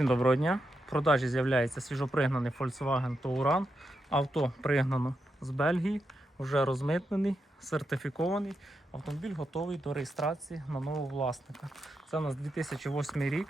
Всім доброго дня. В продажі з'являється свіжопригнаний Volkswagen Touran. Авто пригнано з Бельгії, вже розмитнений, сертифікований. Автомобіль готовий до реєстрації на нового власника. Це у нас 2008 рік.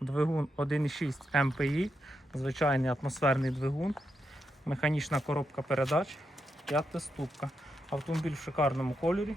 Двигун 1.6 МПІ, звичайний атмосферний двигун, механічна коробка передач, п'ятиступка. Автомобіль в шикарному кольорі,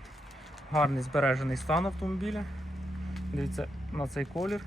гарний збережений стан автомобіля. Дивіться на цей колір.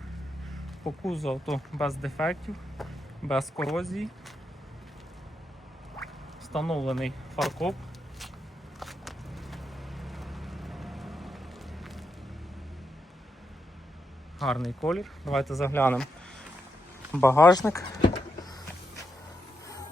По кузову авто без дефектів, без корозії. Встановлений фаркоп. Гарний колір. Давайте заглянемо. Багажник.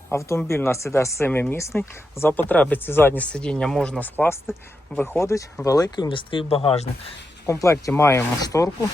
Автомобіль у нас іде семимісний. За потреби ці задні сидіння можна скласти. Виходить великий місткий багажник. В комплекті маємо шторку.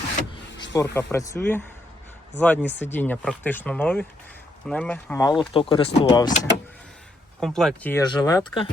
Шторка працює. Задні сидіння практично нові, ними мало хто користувався. В комплекті є жилетка.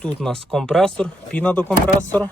Тут у нас компресор, піна до компресора.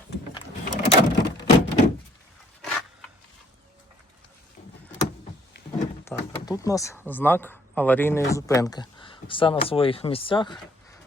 Так, а тут у нас знак аварійної зупинки. Все на своїх місцях.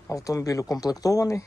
Автомобіль укомплектований.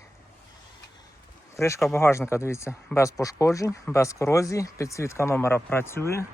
Кришка багажника, дивіться, без пошкоджень, без корозії. Підсвітка номера працює.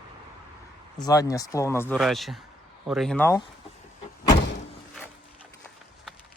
Заднє скло у нас, до речі, оригінал.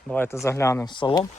Давайте заглянемо в салон.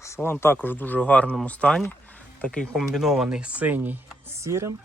Салон також в дуже гарному стані. Такий комбінований синій з сірим.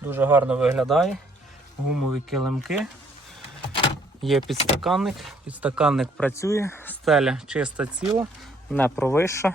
Дуже гарно виглядає. Гумові килимки. Є підстаканник. Підстаканник працює, стеля чиста ціла, не провища.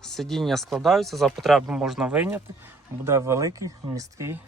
Сидіння складаються, за потреби можна вийняти. Буде великий місткий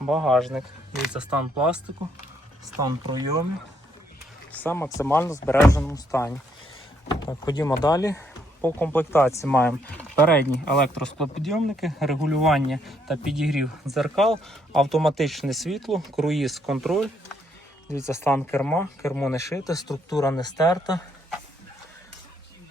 багажник. Дивіться стан пластику, стан пройому. Все максимально збереженому стані. Так, Ходімо далі. По комплектації маємо передні електросклопідйомники, регулювання та підігрів дзеркал, автоматичне світло, круїз контроль. Дивіться, стан керма, кермо не шите, структура не стерта.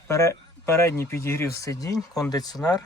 Пере... Передній підігрів сидінь, кондиціонер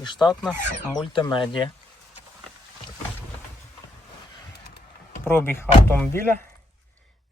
і штатна мультимедіа. Пробіг автомобіля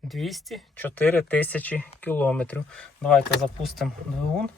204 тисячі кілометрів. Давайте запустимо двигун.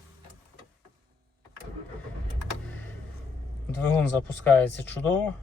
Двигун запускається чудово,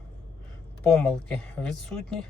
помилки відсутні.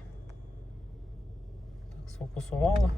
Сфокусувало.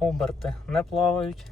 Оберти не плавають.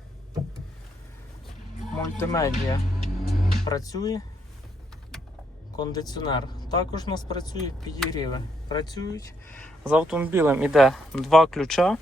Мультимедіа працює. Кондиціонер також у нас працює, підігріви працюють. З автомобілем іде два ключа.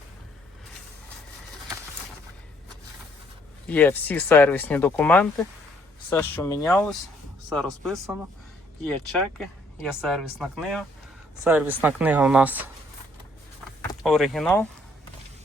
Є всі сервісні документи, все, що мінялось, все розписано. Є чеки, є сервісна книга. Сервісна книга у нас оригінал.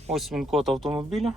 Ось він код автомобіля.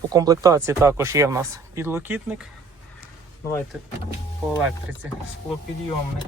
По комплектації також є в нас підлокітник. Давайте по електриці. Склопідйомник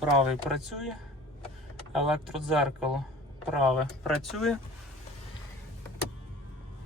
правий працює, електродзеркало праве працює,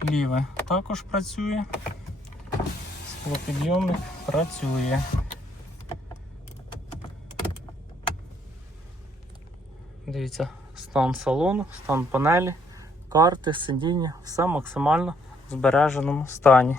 ліве також працює, склопідйомник працює. Дивіться, стан салону, стан панелі, карти, сидіння, все максимально в збереженому стані.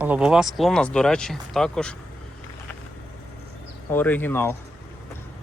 Лобова скло в нас, до речі, також оригінал.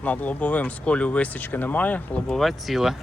Над лобовим сколю висічки немає, лобове ціле.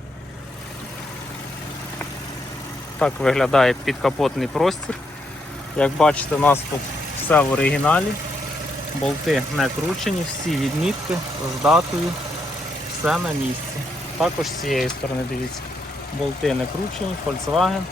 Так виглядає підкапотний простір. Як бачите, у нас тут все в оригіналі. Болти не кручені, всі відмітки з датою, все на місці. Також з цієї сторони дивіться, болти не кручені, Volkswagen,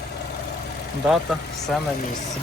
дата, все на місці.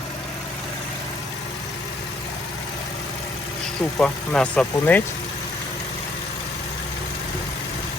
Щупа не сапунить.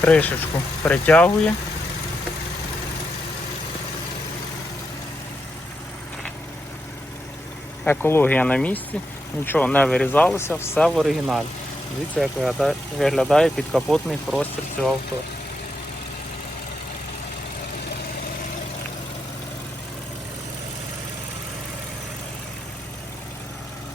Кришечку притягує. Екологія на місці, нічого не вирізалося, все в оригіналі. Дивіться, як виглядає- підкапотний простір цього авто.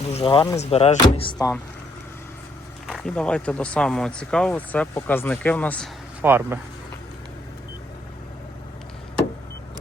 Дуже гарний збережений стан. І давайте до самого цікавого, це показники в нас фарби.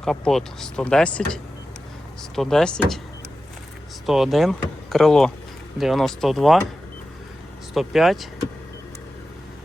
Капот 110, 110, 101, крило 92, 105,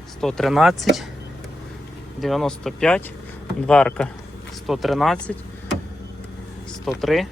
113, 95, дверка 113, 103,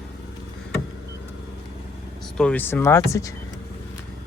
118,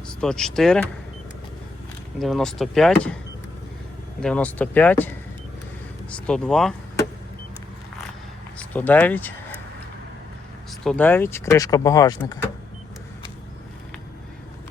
104, 95, 95, 102, 109, 109, кришка багажника.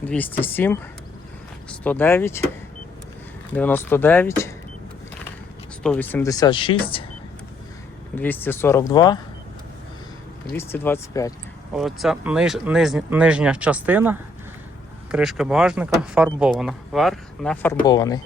207, 109, 99, 186, 242, 225. Оця ниж, нижня частина кришки багажника фарбована, верх не фарбований.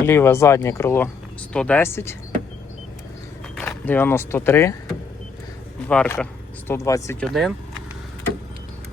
Ліве заднє крило 110, 93, дверка 121,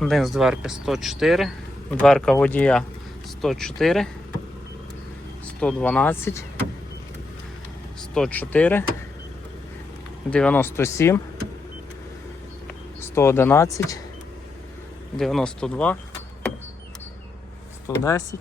один з дверки 104, дверка водія 104, 112, 104, 97, 111, 92, 110,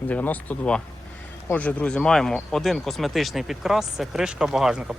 92. Отже, друзі, маємо один косметичний підкрас, це кришка багажника.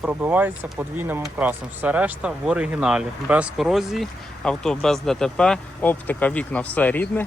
Пробивається подвійним красом. Все решта в оригіналі. Без корозії, авто без ДТП, оптика, вікна, все рідне.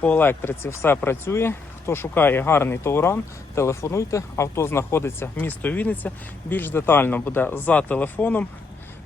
По електриці все працює. Хто шукає гарний тауран, телефонуйте. Авто знаходиться місто Вінниця. Більш детально буде за телефоном.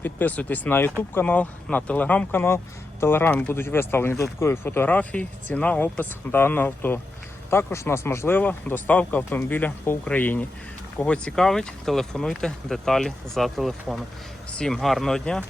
Підписуйтесь на YouTube канал, на телеграм канал. В телеграмі будуть виставлені додаткові фотографії, ціна, опис даного авто. Також у нас можлива доставка автомобіля по Україні. Кого цікавить, телефонуйте деталі за телефоном. Всім гарного дня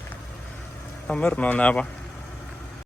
та мирного неба!